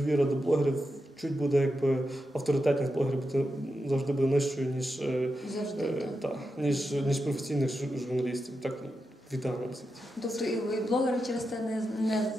довіра до блогерів чуть буде якби авторитетних блогерів буде завжди буде нижчою, ніж, е, Завжди е, та, ніж, ніж професійних журналістів. Так в ідеальному світі. Тобто і блогери через те не, не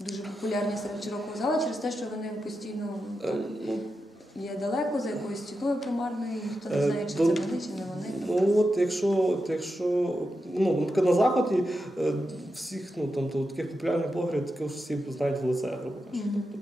дуже популярні серед широкого зала, через те, що вони постійно Е, ну, є далеко за якоюсь стіною примарною, і ніхто не Е, знає, чи це вони, чи не вони. Ну от якщо, якщо ну, наприклад, на заході е, всіх ну, там, то, таких популярних блогерів таких всі знають в лице, грубо кажучи. Тобто,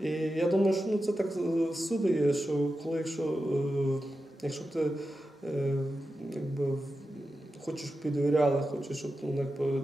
і я думаю, що ну, це так е, всюди є, що коли якщо, е, якщо ти е, якби, хочеш довіряли, хочеш, щоб ну, якби,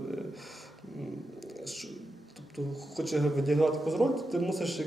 Тобто хочеш відіграти якусь роль, то ти мусиш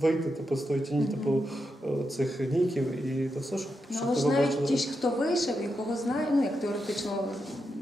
вийти типу, з тої тіні типу, е, цих ніків і та все, щоб, Ну, щоб але ж навіть бачили. ті, ж, хто вийшов і кого знає, ну як теоретично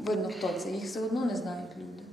видно, хто це, їх все одно не знають люди.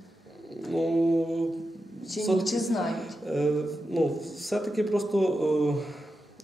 Ну, Чи, все-таки, чи знають? е, ну, все-таки просто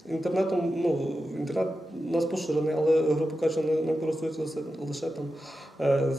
е, інтернетом, ну, інтернет у нас поширений, але, грубо кажучи, не, не користується лише, лише там е,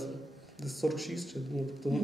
десь 46 чи ну, тобто,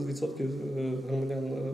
з відсотків е, громадян. е,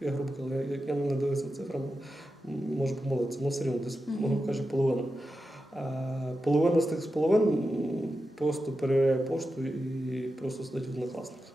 Я грубо кажу, я, я не дивився цифрами, можу помилитися, але все рівно десь, грубо кажучи, половина. Е, Половина з тих з половин просто перевіряє пошту і просто сидить в однокласниках.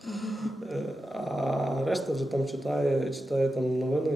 Е, А решта вже там читає, читає там новини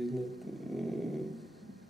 і ну,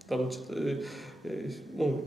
там читає, ну,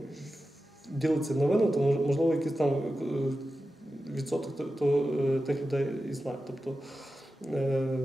ділиться новинами, то можливо якийсь там відсоток то, е, тих людей і знає. Тобто, е,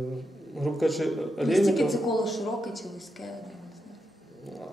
грубо кажучи, Настільки це коло широке чи вузьке, я не знаю.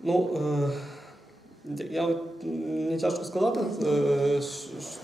ну, е, я не тяжко сказати, е,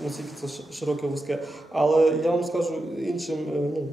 наскільки це широке вузьке, але я вам скажу іншим, е, ну,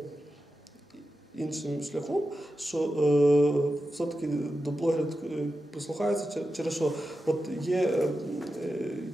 іншим шляхом, що е, все-таки до блогерів прислухаються через що от є, е,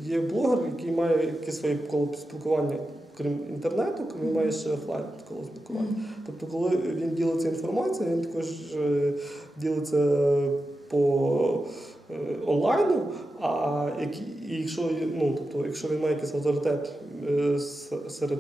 є блогер, який має якесь своє коло спілкування, крім інтернету, він має ще офлайн коло спілкування. Тобто, коли він ділиться інформацією, він також е, ділиться по е, онлайну, а які, якщо, ну, тобто, якщо він має якийсь авторитет е, серед,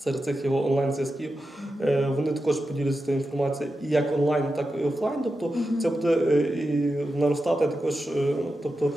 серед цих його онлайн-зв'язків, е, вони також поділяться цією інформацією і як онлайн, так і офлайн. Тобто це буде е, і наростати також, е, ну, тобто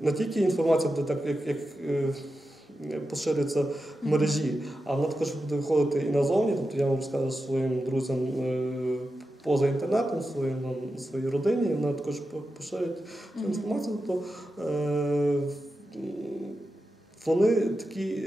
не тільки інформація буде так, як, як поширюється в мережі, а вона також буде виходити і назовні. Тобто я вам скажу своїм друзям поза інтернетом, своїм своїй родині, і вона також поширить цю інформацію. Тобто вони такі,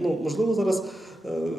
ну можливо, зараз. Е,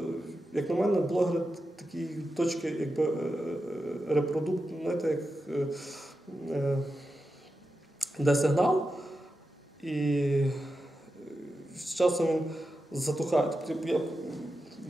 Як на мене, блогери такі точки, якби е, е, репродукт, знаєте, як е, е, сигнал, і з часом він затухає. Тобто я,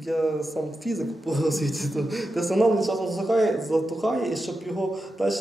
я сам фізик по освіті, то де сигнал він часом затухає, затухає, і щоб його далі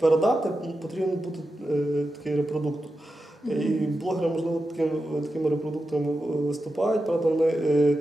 передати, потрібен бути такий репродуктор. І блогери, можливо, таким, такими репродукторами виступають, правда, вони, е,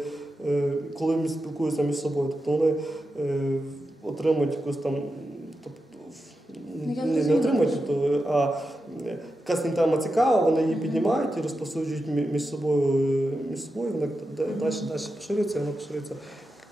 е, коли вони спілкуються між собою, тобто вони е, отримують якусь там. Тобто, Ну, не, не отримують, тобто, а е, якась їм тема цікава, вони її піднімають і розповсюджують між собою, між собою, вона далі, далі поширюється, вона поширюється,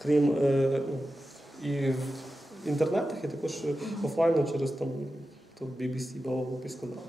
крім е, ну, і в інтернетах, і також офлайну через там то BBC, бла сказав.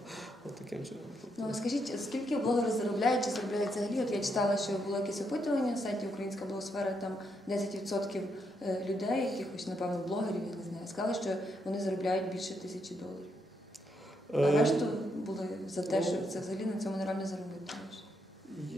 От таким чином. Ну, а скажіть, скільки блогери заробляють чи заробляють взагалі? От я читала, що було якесь опитування на сайті Українська блогосфера, там 10% е, людей, якихось, напевно, блогерів, я не знаю, сказали, що вони заробляють більше тисячі доларів. А решту були за те, ну, що це взагалі на цьому нереально заробити.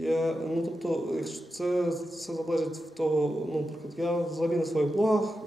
Є, ну тобто, якщо це, це залежить від того, ну, наприклад, я взагалі на своїх блогах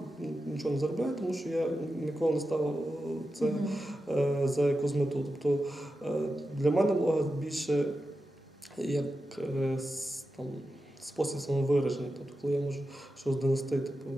нічого не заробляю, тому що я ніколи не ставив це Мгм. е, за якусь мету. Тобто е, для мене блог більше як е, там, спосіб самовираження. Тобто, коли я можу щось донести типу,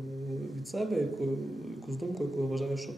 від себе, яку, якусь думку, яку я вважаю, що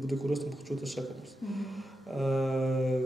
буде корисним почути ще комусь. Е,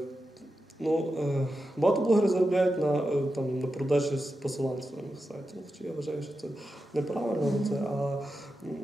ну, е, багато блогерів заробляють на, е, там, на продажі з посилань своїх сайтів. Хоча я вважаю, що це неправильно, це, а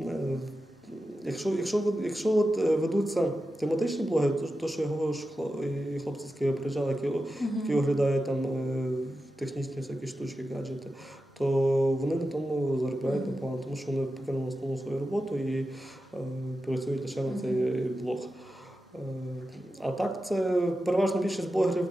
е, якщо, якщо, якщо от ведуться тематичні блоги, то, то що я говорю, що хлопці з Києва приїжджали, які, які оглядають там технічні всякі штучки, гаджети, то вони на тому заробляють непогано, тому що вони покинули основну свою роботу і е, працюють лише на цей блог. Е, А так, це переважна більшість блогерів,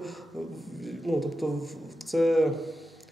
ну тобто, це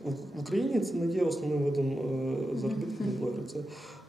в- Україні це не є основним видом е, заробітку Мгм. блогерів. Це,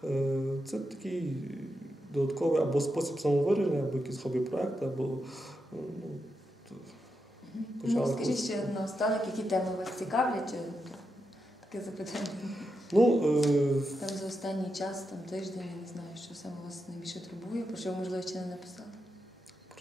е, це такий додатковий або спосіб самовираження, або якийсь хобі-проект, або е, ну, Ну, скажіть ще наостанок, які теми вас цікавлять? Таке запитання. Ну, Там за останній час, там тиждень, я не знаю, що саме вас найбільше турбує, про що ви, можливо, ще не написали.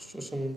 Що ще не?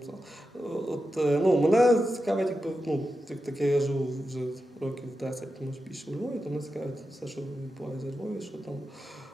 От, е, ну, мене цікавить, якби, ну, як таке я живу вже років 10, може більше у Львові, то мене цікавить все, що відбувається у Львові, що там.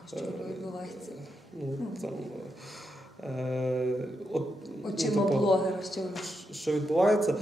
Що е, відбувається? Ну, там, е, от, ну, Очима типу, блогера, що що відбувається.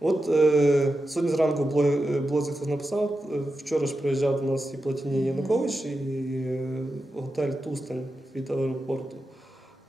От е, сьогодні зранку в блозі, хтось написав. Вчора ж приїжджав до нас і Платіній Янукович, і е, готель Тустин від аеропорту.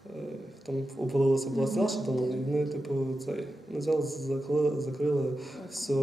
Е, Там обвалилася була стіна ще давно, і вони, типу, цей не взяли, закрили, закрили все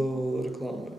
рекламою.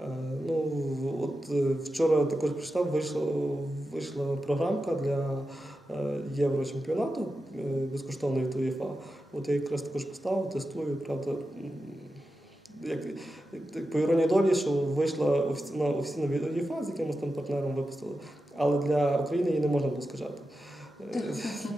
Е, Ну, от е, вчора також прочитав, вийшла, вийшла програмка для Єврочемпіонату безкоштовної від УЄФА. От я якраз також поставив, тестую, правда. Як, як по іронії долі, що вийшла офіці- на офіційна від УЄФА з якимось там партнером випустили, але для України її не можна було скачати.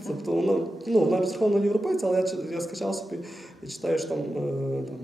Тобто воно ну, вона розрахована на європейця, але я, я скачав собі і читаю, що там, е, там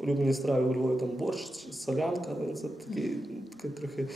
улюблені страви у Львові, там борщ, солянка. Це таке, таке трохи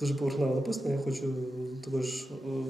дуже поверхнево написано. Я хочу також е,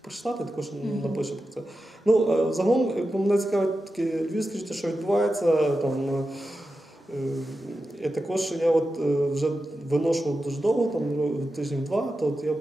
прочитати, також напишу про це. Ну, е, загалом, мене цікавить таке львівське життя, що відбувається там. І також я от вже виношу дуже довго, там ну, тижнів два, то от я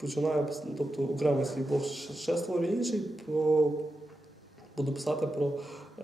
починаю тобто окремий свій блог ще- ще інший, про, буду писати про е,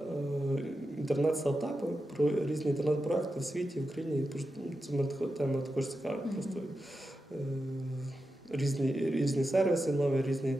інтернет-стартапи, про різні інтернет-проекти в світі, в Україні. Ну, Це мене тема також. Мгм. Просто е, різні, різні сервіси, нові різні.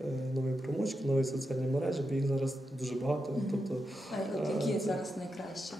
е, Нові примочки, нові соціальні мережі, бо їх зараз дуже багато. Мгм. Тобто, А от Е, які це- зараз найкращі?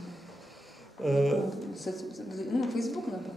е, Ну, Фейсбук, напевно.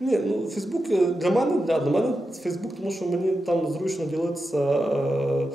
Ні, ну Фейсбук е, для мене, да, для мене Фейсбук, тому що мені там зручно ділитися, е,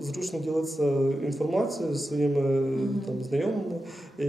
зручно ділитися інформацією зі своїми Мгм. там знайомими, і,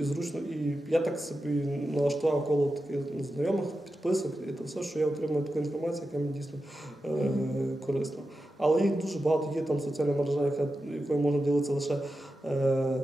і зручно, і я так собі налаштував коло таких знайомих, підписок, і це все, що я отримую таку інформацію, яка мені дійсно е, Мгм. корисна. Але їх дуже багато є там соціальна мережа, яка, якою можна ділитися лише. Е,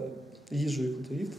Їжею, яку ти їв,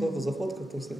там, зафоткав, там все.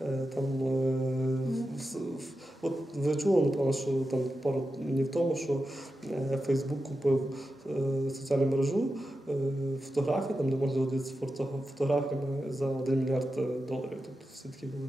Е, Там, е, в- в- От ви чули, напевно, що там пару днів тому, що Фейсбук купив е, соціальну мережу е, фотографій, там де можна фото- фотографіями за 1 мільярд доларів. Тобто всі такі були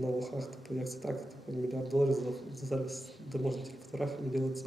на вухах, типу, як це так, типу, мільярд доларів за, сервіс, де можна тільки фотографіями ділитися.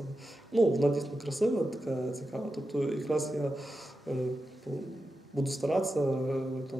Ну, вона дійсно красива, така цікава. Тобто, якраз я буду старатися е, там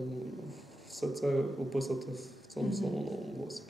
все це описати в цьому своєму новому блозі.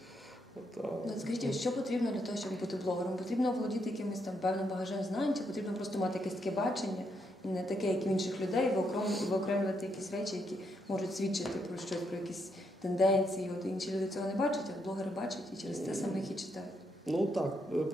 Ну, Скажіть, що потрібно для того, щоб бути блогером? Потрібно володіти якимось там певним багажем знань, чи потрібно просто мати якесь таке бачення, і не таке, як в інших людей, виокрем- виокремлювати якісь речі, які можуть свідчити про щось, про якісь тенденції. От інші люди цього не бачать, а блогери бачать і через те саме їх і читають. Ну так, е,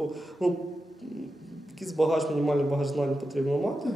ну, якийсь багаж, мінімальний багаж знань потрібно мати.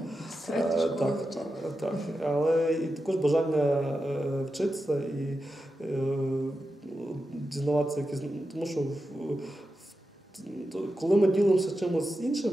Середня Е, Так, е, так. Але і також бажання е, вчитися і дізнаватися якісь. Тому що коли ми ділимося чимось іншим,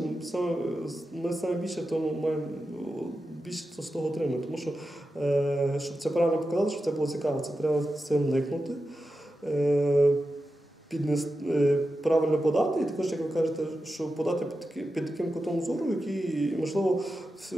ми саме більше тому маємо більше з того отримуємо. Тому що, щоб це правильно показати, щоб це було цікаво, це треба з цим вникнути. Піднес, е, правильно подати, і також, як ви кажете, що подати під, таки- під таким кутом зору, який, можливо, е,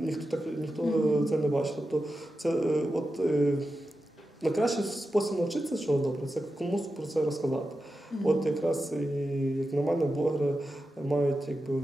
ніхто так ніхто Мгм. це не бачить. Тобто, це е, от е, найкращий спосіб навчитися чого добре, це комусь про це розказати. Мгм. От якраз і як нормально блогери мають якби.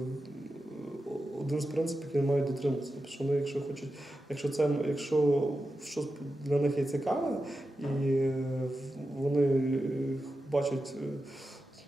Один з принципів, які мають дотримуватися. Тобто, що вони, якщо хочуть, якщо це якщо щось для них є цікаве, і е, вони е, бачать е,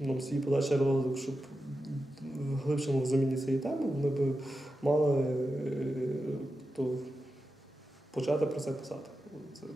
ну, свій подальший розвиток, щоб в глибшому розумінні цієї теми, вони б мали то почати про це писати. Це